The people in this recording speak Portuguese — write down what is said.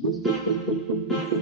Música